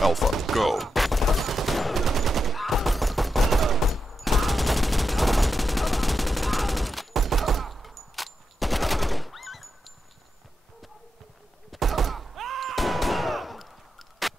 Alpha, go.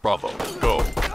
Bravo, go.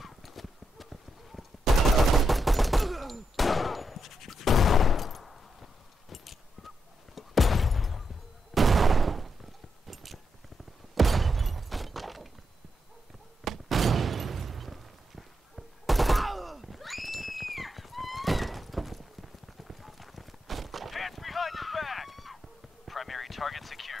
Target secure.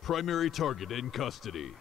Primary target in custody.